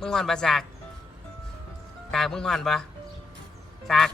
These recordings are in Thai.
มึงหอนปะสากสากมึงหอนปะสาก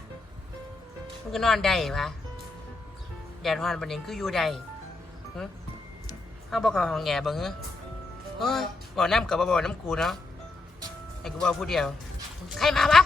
มึงก็นอนได้ปะแดดหอนปะเนี่ยคืออยู่ได้หึเขาบอกเขาห้องแง่บังเหรอเฮ้ยบอกน้ำกับบอกน้ำกูเนาะไอ้กูบอกผู้เดียว ใครมาวะ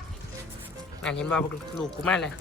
นั่นเห็นบอกลูกกูมาเลย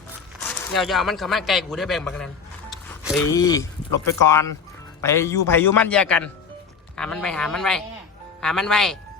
ยาวๆมันเข้ามาใกล้กูได้แบ่งบักนั้นเฮ้ยหลบไปก่อน ไปอยู่ไผอยู่มันแยกกัน หามันไปหามันไปหามันไว้อืม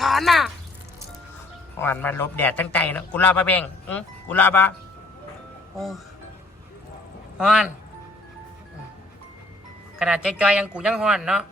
ร้อนน่ะหวานมาลบแดดตั้งใจเนอะกูรอปะเบงอืมกูรอปะโอ้ฮ้อนอืมขนาดจอยๆยังกูยังฮ้อนเนาะ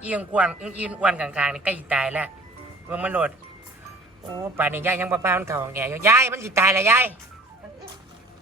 อียังกวนอีอีนอ้วนกลางๆนี่ใกล้สิตายแล้วเบิ่งมันโหลดโอ้ป่านนี้ยายยังป้าป้ามันเข่าของแกอยู่ยายมันสิตายแล้วยาย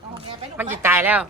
เอาแกไปลูกมันสิตายแล้ว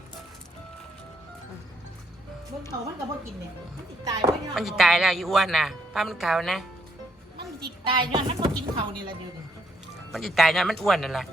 มันเขามันก็บ่กินเนี่ยมันสิตายบ่เนี่ยมันสิตายแล้วอีอ้วนนะป้ามันเข่านะ มันสิตายย้อนมันบ่กินเขานี่ล่ะเดี๋ยวนี้มันจะตายนะมันอ้วนนั่นแหละ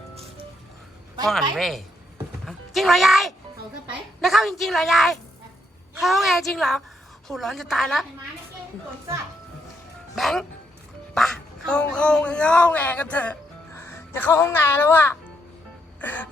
ไปพ่อหันไปเว้ยจริงเหรอยายเขาซะไปแล้วเข้าจริงๆเหรอยายเข้าไงจริงเหรอโหร้อนจะตายแล้ว ให้มาเนี่ยเก้ตัวซะแบงค์ป่ะเข้าเข้าเข้าไงกันเถอะจะเข้าห้องงานแล้วอะ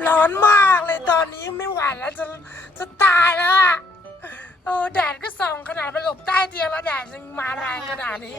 ร้อนมากเลยตอนนี้ไม่ไหวแล้วจะจะตายแล้วอะ โอ้แดดก็ส่องขนาดมันหลบใต้เตียงแล้วแดดยังมาแรงขนาดนี้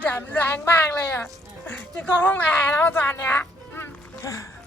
แดดมันแรงมากเลยอะจะเข้าห้องแอร์แล้วตอนเนี้ยอืม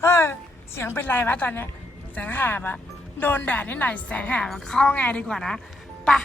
เฮ้ยเสียงเป็นไรวะตอนเนี้ยแสงแหบอะโดนแดดนิดหน่อยแสงแหบมันเข้าห้องแอร์ดีกว่านะไปะ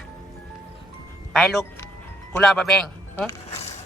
ไปลูกกูรอปะเบงหึ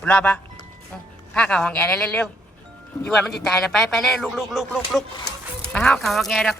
กูรอปะหึพาเข้าห้องแอร์ได้เร็วๆอยู่วันมันจิตใจแล้วไปไปเลยลูกลูกลูกลูกลูกมาเข้าเข้าห้องแอร์ดอก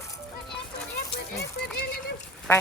ไป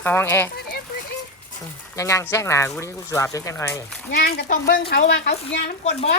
เข้าห้องแอร์อืม ยังยังแซงหนากูดิกูสวบเจังหน่อยย่างก็ต้องเบิ่งเขาว่าเขาสิย่างน้ำกลบ่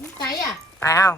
นิสัยอะไปเอา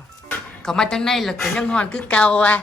เขามาตั้งในหลักแต่ยังหอนคือเก่าอะ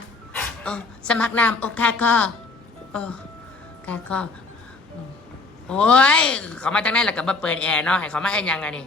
เออสมัครน้ำโอคาคอเออคาคออืมโอ้ยเขามาตั้งในหลักกับมาเปิดแอร์เนาะให้เขามาให้ยังไงนี่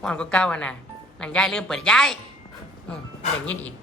หอนก็เก่าอะนะนั่นยายลืมเปิดยายอืมเป็นยินอีก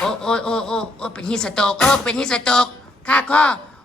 โอ้โอ้โอ้โอ้โอ้เป็นฮีสโตกโอ้เป็นฮีสโตกคาคอ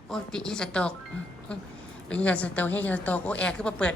โอ้ติดฮีสโตกอืมอืม เป็นฮีสโตกฮีสโตกโอ้แอร์คือมาเปิด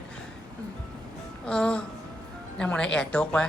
เออนั่งมองไหนแอร์ตกวะ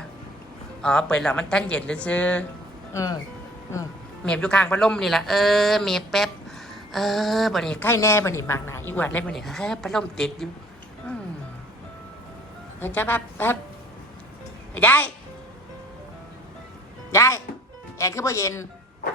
อ๋อเปิดแล้วมันท่านเย็นเลยซื้ออืมอืมเมียบอยู่ข้างพัดลมนี่แหละเออเมียแป๊บเออบันนี้ใกล้แน่บันนี้บางนาอีกวัดเล่นบันนี้เฮ้พัดลมติดอยู่อืมเออจะแป๊บแป๊บยายยายแอร์คือบ่เย็น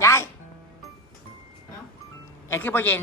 ยายแอร์คือบ่เย็น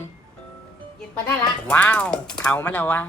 เย็นปานได้ละว้าว เขามาแล้ววะ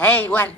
เฮ้ยอ้วัน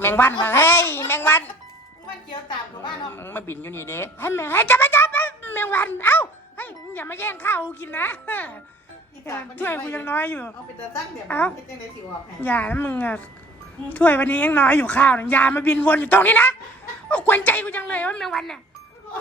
แมงวันมาเฮ้ยแมงวันมันเกี่ยวตามกับว่าเนาะมาบินอยู่นี่เด้ให้แม่ให้จับมาจับมาแมงวัน เอ้าเฮ้ยอย่ามาแย่งข้าวกูกินนะช่วยกูยังน้อยอยู่ เอาไปตะตั้งเดี๋ยวเอ้าเฮ็ดจังได๋สิออกให้อย่านะมึงอะช่วยวันนี้ยังน้อยอยู่ข้าวนะอย่ามาบินวนอยู่ตรงนี้นะโอ้กวนใจกูจังเลยว่าแมงวันเนี่ยโอ้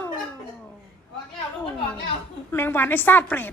ออกแล้วลูกมันออกแล้วแมงวันไอ้ซาดเปรต